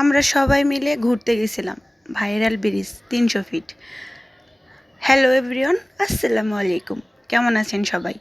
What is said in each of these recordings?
আমরা সবাই মিলে ঘুরতে গেছিলাম, ভাইরাল ব্রিজ তিনশো ফিট। হ্যালো এভরিওয়ান আসসালামু আলাইকুম। কেমন আছেন সবাই?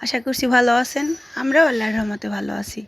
আশা করছি ভালো আছেন। আমরাও আল্লাহর রহমতে ভালো আছি।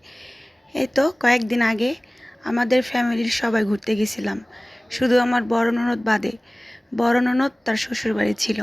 এই তো কয়েকদিন আগে আমাদের ফ্যামিলির সবাই ঘুরতে গেছিলাম। শুধু আমার বড় ননদ বাদে। বড় ননদ তার শ্বশুরবাড়ি ছিল।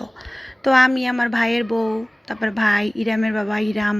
তো আমি, আমার ভাইয়ের বউ, তারপর ভাই, ইরামের বাবা, ইরাম,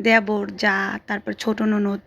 দেবর, যা, তারপর ছোট ননদ।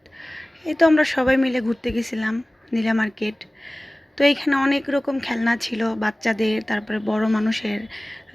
এই তো আমরা সবাই মিলে ঘুরতে গেছিলাম। নীলা মার্কেট। তো এইখানে অনেক রকম খেলনা ছিল বাচ্চাদের, তারপরে বড় মানুষের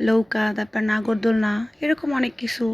নৌকা তারপর নাগরদোলনা, এরকম অনেক কিছু,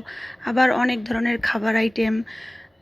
আবার অনেক ধরনের খাবার আইটেম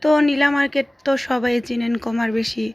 তো নীলা মার্কেট তো সবাই চিনেন কমার বেশি,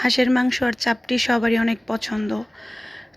হাঁসের মাংস আর চাপটি সবারই অনেক পছন্দ।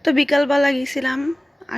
তো বিকালবেলা গেছিলাম,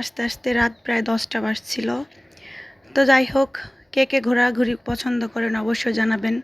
আস্তে আস্তে রাত প্রায় দশটা বাজছিল। তো যাই হোক, কে কে ঘোরাঘুরি পছন্দ করেন অবশ্যই জানাবেন।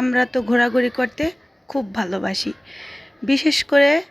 আমরা তো ঘোরাঘুরি করতে খুব ভালোবাসি। বিশেষ করে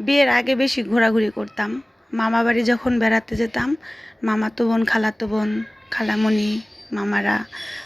বিয়ের আগে বেশি ঘোরাঘুরি করতাম। মামা বাড়ি যখন বেড়াতে যেতাম, মামাতো বোন, খালাতো বোন, খালামণি, মামারা,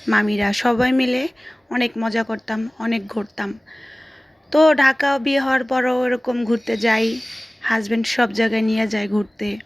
মামিরা সবাই মিলে অনেক মজা করতাম, অনেক ঘুরতাম। তো ঢাকা বিয়ে হওয়ার পরও এরকম ঘুরতে যাই হাজব্যান্ড সব জায়গায় নিয়ে যায় ঘুরতে।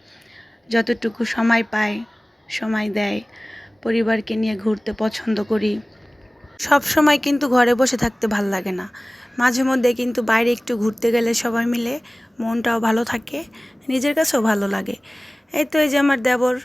যতটুকু সময় পায়, সময় দেয়, পরিবারকে নিয়ে ঘুরতে পছন্দ করি। সব সময় কিন্তু ঘরে বসে থাকতে ভালো লাগে না। মাঝে মধ্যে কিন্তু বাইরে একটু ঘুরতে গেলে সবাই মিলে মনটাও ভালো থাকে, নিজের কাছেও ভালো লাগে। এই তো এই যে আমার দেবর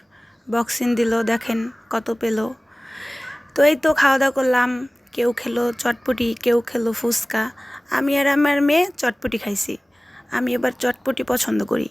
বক্সিং দিল, দেখেন কত পেল। তো এই তো খাওয়া দাওয়া করলাম, কেউ খেলো চটপটি, কেউ খেলো ফুচকা। আমি আর আমার মেয়ে চটপটি খাইছি। আমি এবার চটপটি পছন্দ করি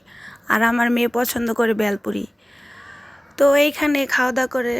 আর আমার মেয়ে পছন্দ করে বেলপুরি। তো এইখানে খাওয়া দাওয়া করে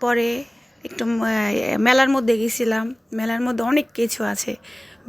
পরে একটু মেলার মধ্যে গেছিলাম। মেলার মধ্যে অনেক কিছু আছে।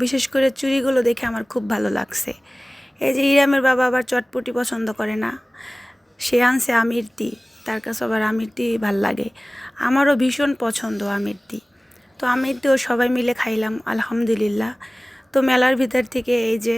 বিশেষ করে চুড়িগুলো দেখে আমার খুব ভালো লাগছে। এই যে ইরামের বাবা আবার চটপটি পছন্দ করে না। সে আনছে আমিরতি তার কাছে আবার আমিরতি ভালো লাগে। আমারও ভীষণ পছন্দ আমিরতি তো আমিরতিও সবাই মিলে খাইলাম, আলহামদুলিল্লাহ। তো মেলার ভিতর থেকে এই যে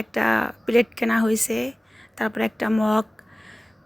একটা প্লেট কেনা হয়েছে তারপর একটা মগ।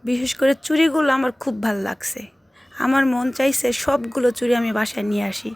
বিশেষ করে চুড়িগুলো আমার খুব ভালো লাগছে। আমার মন চাইছে সবগুলো চুড়ি আমি বাসায় নিয়ে আসি।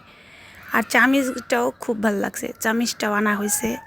আর চামিজটাও খুব ভালো লাগছে, চামিজটাও আনা হয়েছে।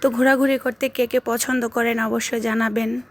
তো ঘোরাঘুরি করতে কে কে পছন্দ করেন অবশ্যই জানাবেন।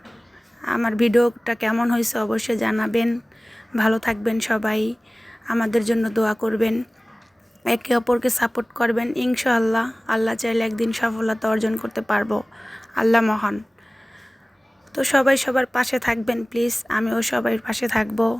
আমার ভিডিওটা কেমন হয়েছে অবশ্যই জানাবেন। ভালো থাকবেন সবাই, আমাদের জন্য দোয়া করবেন। একে অপরকে সাপোর্ট করবেন, ইনশাআল্লাহ। আল্লাহ চাইলে একদিন সফলতা অর্জন করতে পারব। আল্লাহ মহান। তো সবাই সবার পাশে থাকবেন, প্লিজ। আমিও সবাই পাশে থাকব।